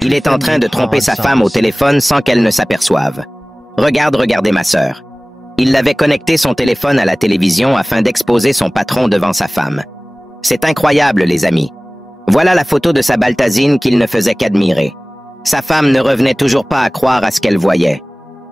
Il est en train de tromper sa femme au téléphone sans qu'elle ne s'aperçoive. Regarde, regardez ma sœur. Il l'avait connecté son téléphone à la télévision afin d'exposer son patron devant sa femme. C'est incroyable, les amis. Voilà la photo de sa Baltazine qu'il ne faisait qu'admirer. Sa femme ne revenait toujours pas à croire à ce qu'elle voyait.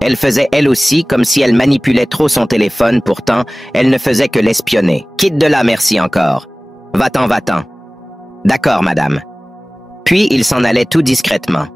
Elle faisait elle aussi comme si elle manipulait trop son téléphone, pourtant, elle ne faisait que l'espionner. Quitte de là, merci encore. Va-t'en, va-t'en. D'accord, madame. Puis il s'en allait tout discrètement.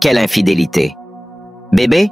Quelle infidélité. Bébé?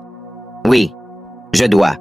Oui, je dois.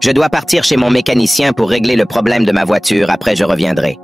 Je dois partir chez mon mécanicien pour régler le problème de ma voiture, après je reviendrai.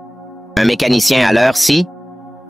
Un mécanicien à l'heure, si?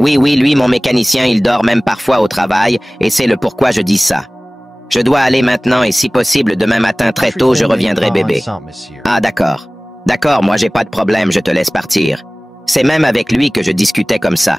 Oui, oui, lui, mon mécanicien, il dort même parfois au travail, et c'est le pourquoi je dis ça. Je dois aller maintenant et si possible demain matin très tôt, je reviendrai bébé. Ah d'accord. D'accord, moi j'ai pas de problème, je te laisse partir. C'est même avec lui que je discutais comme ça.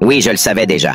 Oui, je le savais déjà.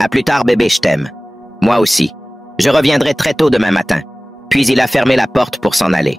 À plus tard bébé, je t'aime. Moi aussi. Je reviendrai très tôt demain matin. Puis il a fermé la porte pour s'en aller.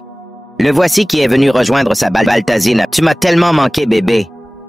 Le voici qui est venu rejoindre sa Baltazine. Tu m'as tellement manqué bébé.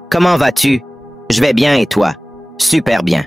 Comment vas-tu? Je vais bien et toi? Super bien.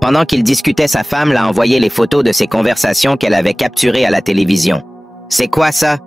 Pendant qu'il discutait, sa femme l'a envoyé les photos de ses conversations qu'elle avait capturées à la télévision. C'est quoi ça?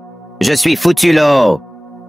Je suis foutu là!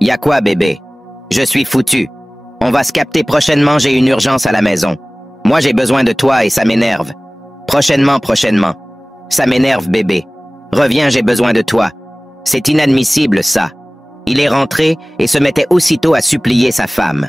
Y a quoi, bébé? Je suis foutu. On va se capter prochainement, j'ai une urgence à la maison. Moi, j'ai besoin de toi et ça m'énerve. Prochainement, prochainement. Ça m'énerve, bébé. Reviens, j'ai besoin de toi. C'est inadmissible, ça. Il est rentré et se mettait aussitôt à supplier sa femme.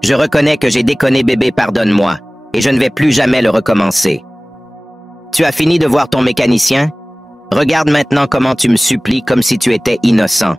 Je reconnais que j'ai déconné, bébé, pardonne-moi et je ne vais plus jamais le recommencer. Tu as fini de voir ton mécanicien? Regarde maintenant comment tu me supplies comme si tu étais innocent.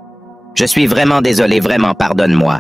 Je suis vraiment désolé, vraiment pardonne-moi.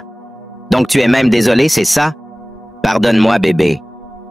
Donc tu es même désolé, c'est ça? Pardonne-moi, bébé.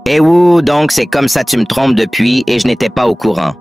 Eh ouh, donc c'est comme ça tu me trompes depuis et je n'étais pas au courant.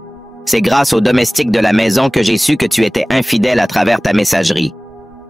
C'est grâce au domestique de la maison que j'ai su que tu étais infidèle à travers ta messagerie.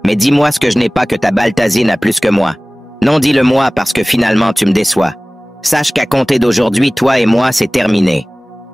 Mais dis-moi ce que je n'ai pas que ta Baltazine a plus que moi. Non, dis-le-moi parce que finalement tu me déçois. Sache qu'à compter d'aujourd'hui, toi et moi, c'est terminé.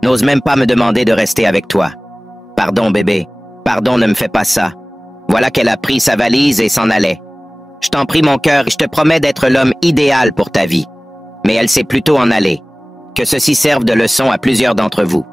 N'ose même pas me demander de rester avec toi. Pardon, bébé. Pardon, ne me fais pas ça. Voilà qu'elle a pris sa valise et s'en allait. Je t'en prie, mon cœur, et je te promets d'être l'homme idéal pour ta vie. Mais elle s'est plutôt en aller. Que ceci serve de leçon à plusieurs d'entre vous.